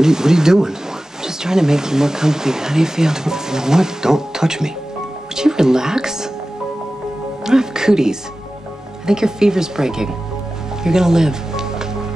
What are you, what are you doing? I'm just trying to make you more comfy. How do you feel? You know what? Don't touch me. Would you relax? I don't have cooties. I think your fever's breaking. You're gonna live.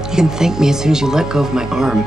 You can thank me as soon as you let go of my arm.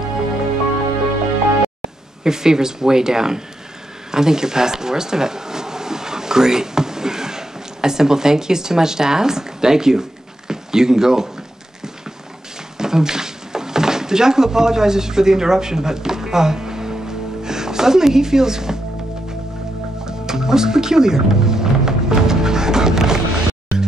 Your fever's way down. I think you're past the worst of it. Great. A simple thank you is too much to ask? Thank you. You can go. Oh. The jackal apologizes for the interruption, but uh, suddenly he feels most peculiar.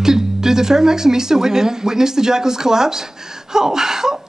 Did, did the fair Maximista witness, witness the jackal's collapse? Oh,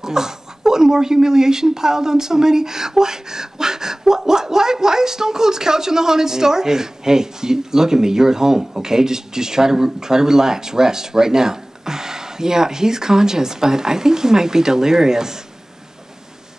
oh, what more humiliation piled on so many? Why, why, why, why, why is Stone Cold's couch on the haunted star? Hey, hey, you, look at me. You're at home, okay? Just, just try to, re- try to relax, rest right now. Yeah, he's conscious, but I think he might be delirious.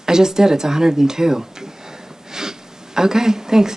I just did. It's 102. Okay, thanks.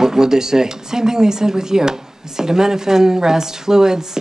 What, what'd they say? Same thing they said with you. Acetaminophen, rest, fluids.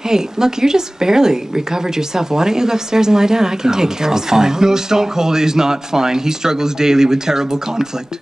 Hey, look, you're just barely recovered yourself. Why don't you go upstairs and lie down? I can take care I'm of fine. Sal. No, Stone Cold is not fine. He struggles daily with terrible conflict.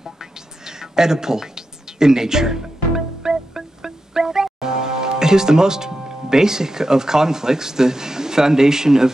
Oedipal in nature. It is the most basic of conflicts, the foundation of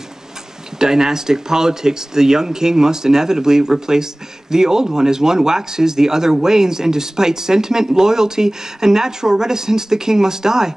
dynastic politics. The young king must inevitably replace the old one. As one waxes, the other wanes, and despite sentiment, loyalty, and natural reticence, the king must die.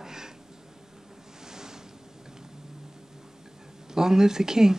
Long live the king.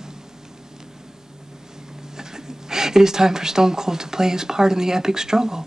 It is time for Stone Cold to play his part in the epic struggle.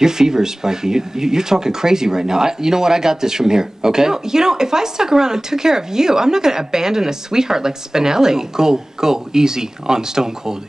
Your fever's spiky. You, you, you're talking crazy right now. I, you know what? I got this from here, okay? No, you know, if I stuck around and took care of you, I'm not going to abandon a sweetheart like Spinelli. Go, go easy on Stone Cold.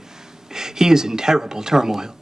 He is in terrible turmoil.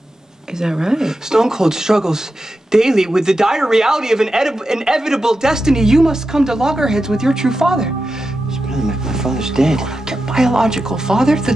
Is that right? Stone Cold struggles daily with the dire reality of an edi- inevitable destiny. You must come to loggerheads with your true father. Spinelli, my, my father's dead. Your biological father, the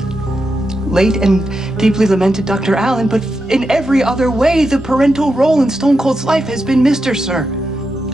late and deeply lamented Dr. Alan, but in every other way, the parental role in Stone Cold's life has been Mr. Sir.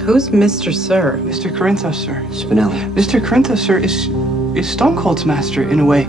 Who's Mr. Sir? Mr. Corinthos, sir. Spinelli. Mr. Corinthos, sir, is, is Stone Cold's master, in a way,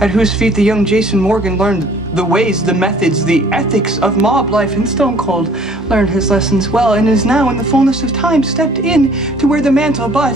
at whose feet the young Jason Morgan learned the ways, the methods, the ethics of mob life, and Stone Cold learned his lessons well, and is now, in the fullness of time, stepped in to wear the mantle, but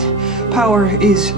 power is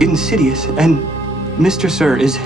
insidious, and Mr. Sir is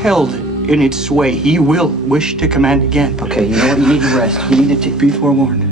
held in its sway. He will wish to command again. Okay, you know what? You need to rest. You need to. T- Be forewarned,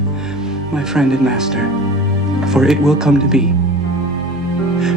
my friend and master, for it will come to be.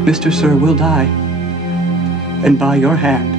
Mr. Sir will die, and by your hand.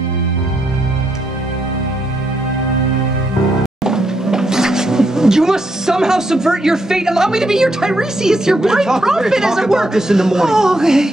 You must somehow subvert your fate. Allow me to be your Tiresias, your We're blind talk- we're prophet, as it were. about this in the morning. Oh, okay.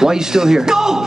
Why are you still here? Go!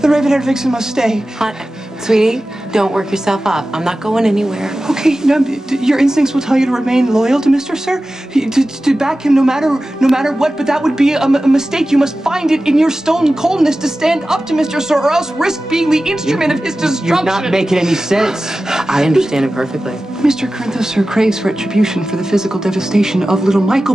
The Raven-haired vixen must stay. Hon- Sweetie, don't work yourself up. I'm not going anywhere. Okay, now, d- d- your instincts will tell you to remain loyal to Mr. Sir, to, to back him no matter no matter what. But that would be a mistake. You must find it in your stone coldness to stand up to Mr. Sir, or else risk being the instrument of his destruction. You're not making any sense. I understand it perfectly. Mr. Corinthos Sir craves retribution for the physical devastation of little Michael,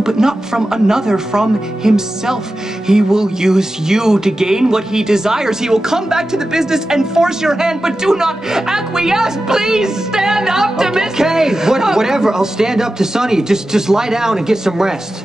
but not from another, from himself. He will use you to gain what he desires. He will come back to the business and force your hand, but do not acquiesce. Please stand up to Mr. Okay, what, oh. whatever. I'll stand up to Sonny. Just, just lie down and get some rest.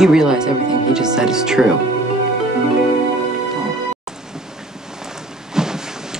You realize everything he just said is true.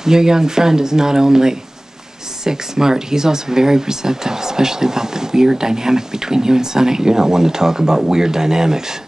Your young friend is not only sick smart, he's also very perceptive, especially about the weird dynamic between you and Sonny. You're not one to talk about weird dynamics.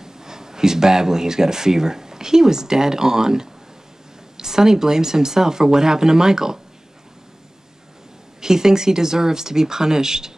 He's babbling. He's got a fever. He was dead on. Sonny blames himself for what happened to Michael. He thinks he deserves to be punished.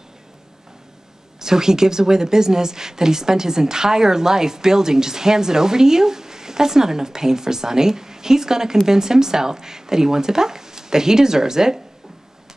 So he gives away the business that he spent his entire life building, just hands it over to you? That's not enough pain for Sonny. He's gonna convince himself that he wants it back, that he deserves it.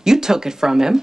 You took it from him.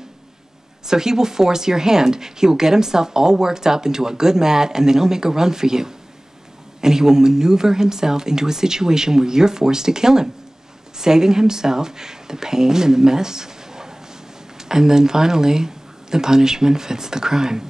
So he will force your hand. He will get himself all worked up into a good mad, and then he'll make a run for you and he will maneuver himself into a situation where you're forced to kill him, saving himself the pain and the mess. And then finally, the punishment fits the crime.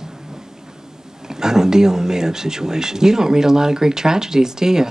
I don't deal in made up situations. You don't read a lot of Greek tragedies, do you?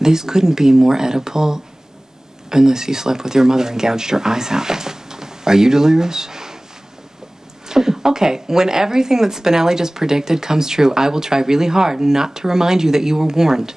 This couldn't be more Oedipal unless you slept with your mother and gouged your eyes out. Are you delirious? Okay, when everything that Spinelli just predicted comes true, I will try really hard not to remind you that you were warned.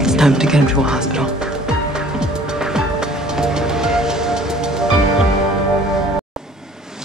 It's time to get him to a hospital.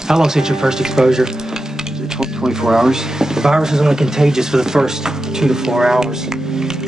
How long since your first exposure? Is it 24 hours? The virus is only contagious for the first two to four hours.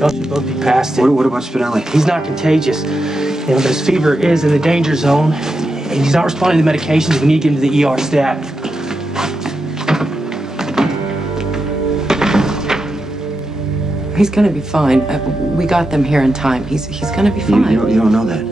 Y'all should both be past it. What, what about Spinelli? He's not contagious. You know, but his fever is in the danger zone, and he's not responding to the medications. We need to get him to the ER stat. He's gonna be fine. Uh, we got them here in time. He's he's gonna be You, fine. you, don't, you don't know that.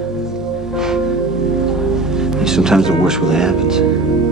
Sometimes the worst really happens.